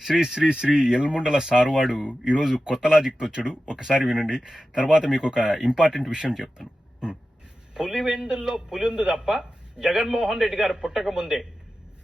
శ్రీ శ్రీ శ్రీ ఎల్ముండల సారువాడు ఈరోజు కొత్త లాజిక్తో వచ్చాడు. ఒకసారి వినండి. తర్వాత మీకు ఒక ఇంపార్టెంట్ విషయం చెప్తాను. పులివెందుల్లో పులి ఉంది తప్ప జగన్మోహన్ రెడ్డి గారు పుట్టక ముందే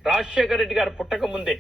రాజశేఖర రెడ్డి గారు పుట్టక ముందే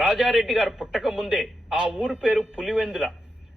రాజారెడ్డి గారు పుట్టక ముందే ఆ ఊరు పేరు పులివెందుల.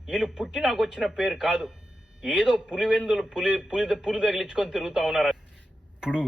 వీళ్ళు పుట్టి నాకు వచ్చిన పేరు కాదు. ఏదో పులివెందులు పులి పులి పులి తగిలించుకొని తిరుగుతా ఉన్నారు? ఇప్పుడు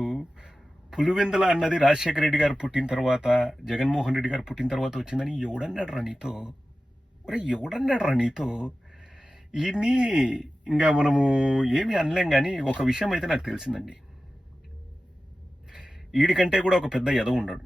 పులివెందుల అన్నది రాజశేఖర రెడ్డి గారు పుట్టిన తర్వాత జగన్మోహన్ రెడ్డి గారు పుట్టిన తర్వాత వచ్చిందని ఎవడన్నాడు రా నీతో? ఒరే ఎవడన్నాడు రా నీతో? ఇన్ని ఇంకా మనము ఏమి అనలేం కానీ ఒక విషయం అయితే నాకు తెలిసిందండి. వీడికంటే కూడా ఒక పెద్ద ఎదవ ఉన్నాడు.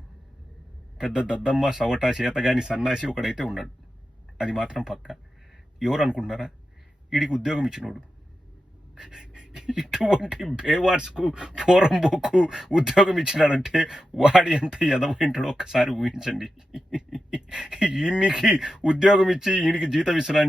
పెద్ద దద్దమ్మ సవట చేతగాని సన్నాసి ఒకడైతే ఉన్నాడు. అది మాత్రం పక్క. ఎవరు అనుకుంటున్నారా వీడికి ఉద్యోగం ఇచ్చినోడు. ఇటువంటి బేవార్స్కు పోరంబోకు ఉద్యోగం ఇచ్చినాడంటే వాడు ఎంత ఎదవైంటాడో ఒక్కసారి ఊహించండి. ఈయనకి ఉద్యోగం ఇచ్చి ఈయనకి జీతం ఇస్తున్నా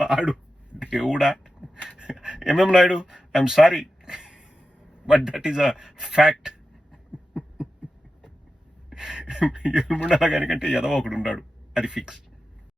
వాడు దేవుడా. M M Naidu I'm sorry but that is a fact ఎల్ముండాల గానికంటే ఎదవ ఒకడు ఉన్నాడు అది ఫిక్స్